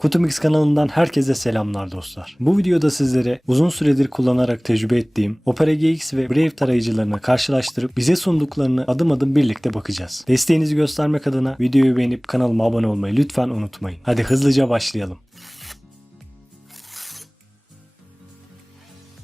Kutumix kanalından herkese selamlar dostlar. Bu videoda sizlere uzun süredir kullanarak tecrübe ettiğim Opera GX ve Brave tarayıcılarını karşılaştırıp bize sunduklarını adım adım birlikte bakacağız. Desteğinizi göstermek adına videoyu beğenip kanalıma abone olmayı lütfen unutmayın. Hadi hızlıca başlayalım.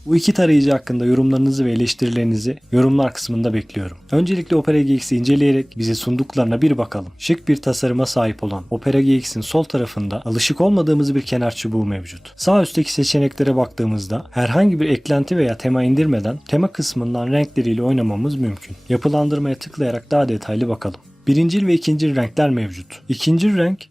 Bu iki tarayıcı hakkında yorumlarınızı ve eleştirilerinizi yorumlar kısmında bekliyorum. Öncelikle Opera GX'i inceleyerek bize sunduklarına bir bakalım. Şık bir tasarıma sahip olan Opera GX'in sol tarafında alışık olmadığımız bir kenar çubuğu mevcut. Sağ üstteki seçeneklere baktığımızda herhangi bir eklenti veya tema indirmeden tema kısmından renkleriyle oynamamız mümkün. Yapılandırmaya tıklayarak daha detaylı bakalım. Birincil ve ikincil renkler mevcut. İkincil renk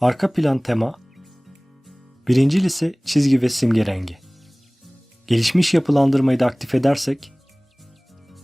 arka plan tema, birincil ise çizgi ve simge rengi. Gelişmiş yapılandırmayı da aktif edersek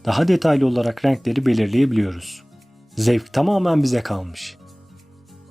daha detaylı olarak renkleri belirleyebiliyoruz. Zevk tamamen bize kalmış.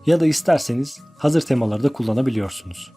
Ya da isterseniz hazır temaları da kullanabiliyorsunuz.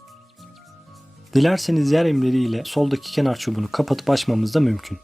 Dilerseniz yer emleriyle soldaki kenar çubuğunu kapatıp açmamız da mümkün.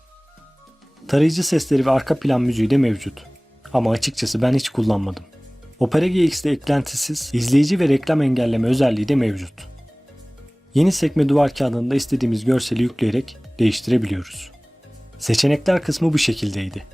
Tarayıcı sesleri ve arka plan müziği de mevcut. Ama açıkçası ben hiç kullanmadım. Opera GX'de eklentisiz izleyici ve reklam engelleme özelliği de mevcut. Yeni sekme duvar kağıdında istediğimiz görseli yükleyerek değiştirebiliyoruz. Seçenekler kısmı bu şekildeydi.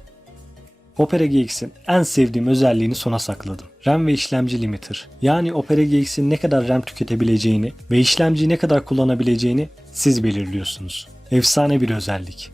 Opera GX'in en sevdiğim özelliğini sona sakladım. RAM ve işlemci limiter. Yani Opera GX'in ne kadar RAM tüketebileceğini ve işlemciyi ne kadar kullanabileceğini siz belirliyorsunuz. Efsane bir özellik.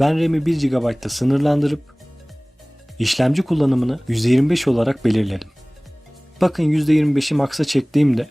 Ben RAM'i 1 GB'da sınırlandırıp işlemci kullanımını %25 olarak belirledim. Bakın %25'i maksa çektiğimde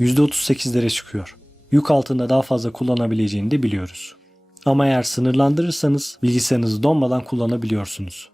%38'lere çıkıyor. Yük altında daha fazla kullanabileceğini de biliyoruz. Ama eğer sınırlandırırsanız bilgisayarınızı donmadan kullanabiliyorsunuz.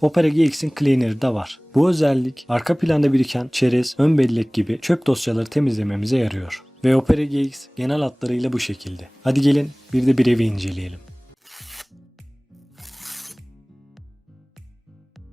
Opera GX'in cleaner'ı da var. Bu özellik arka planda biriken çerez, ön bellek gibi çöp dosyaları temizlememize yarıyor. Ve Opera GX genel hatlarıyla bu şekilde. Hadi gelin bir de bir evi inceleyelim.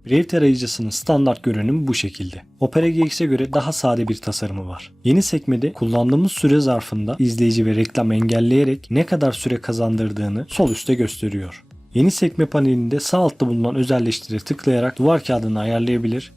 Brave tarayıcısının standart görünümü bu şekilde. Opera GX'e göre daha sade bir tasarımı var. Yeni sekmede kullandığımız süre zarfında izleyici ve reklam engelleyerek ne kadar süre kazandırdığını sol üstte gösteriyor. Yeni sekme panelinde sağ altta bulunan özelleştire tıklayarak duvar kağıdını ayarlayabilir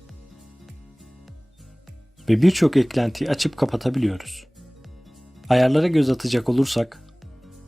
ve birçok eklentiyi açıp kapatabiliyoruz. Ayarlara göz atacak olursak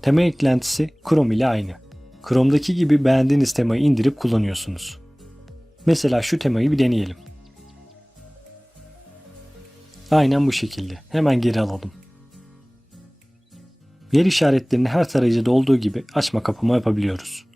tema eklentisi Chrome ile aynı. Chrome'daki gibi beğendiğiniz temayı indirip kullanıyorsunuz. Mesela şu temayı bir deneyelim. Aynen bu şekilde. Hemen geri alalım. Yer işaretlerini her tarayıcıda olduğu gibi açma kapama yapabiliyoruz.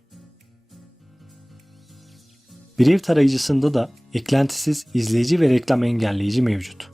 Brave tarayıcısında da eklentisiz izleyici ve reklam engelleyici mevcut.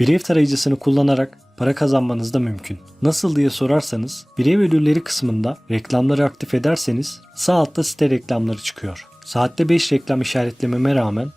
Brave tarayıcısını kullanarak para kazanmanız da mümkün. Nasıl diye sorarsanız Brave ödülleri kısmında reklamları aktif ederseniz sağ altta site reklamları çıkıyor. Saatte 5 reklam işaretlememe rağmen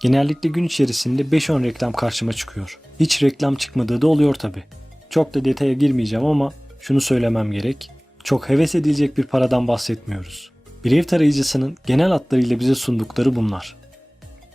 genellikle gün içerisinde 5-10 reklam karşıma çıkıyor. Hiç reklam çıkmadığı da oluyor tabi. Çok da detaya girmeyeceğim ama şunu söylemem gerek. Çok heves edilecek bir paradan bahsetmiyoruz. Brave tarayıcısının genel hatlarıyla bize sundukları bunlar.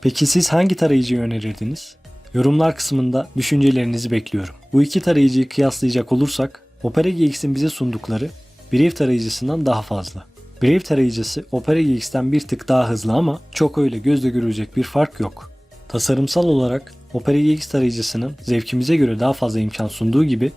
Peki siz hangi tarayıcıyı önerirdiniz? Yorumlar kısmında düşüncelerinizi bekliyorum. Bu iki tarayıcıyı kıyaslayacak olursak Opera GX'in bize sundukları Brave tarayıcısından daha fazla. Brave tarayıcısı Opera GX'ten bir tık daha hızlı ama çok öyle gözle görülecek bir fark yok. Tasarımsal olarak Opera GX tarayıcısının zevkimize göre daha fazla imkan sunduğu gibi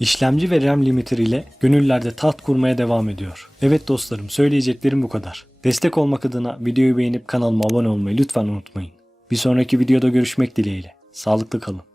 işlemci ve RAM limiter ile gönüllerde taht kurmaya devam ediyor. Evet dostlarım söyleyeceklerim bu kadar. Destek olmak adına videoyu beğenip kanalıma abone olmayı lütfen unutmayın. Bir sonraki videoda görüşmek dileğiyle. Sağlıklı kalın.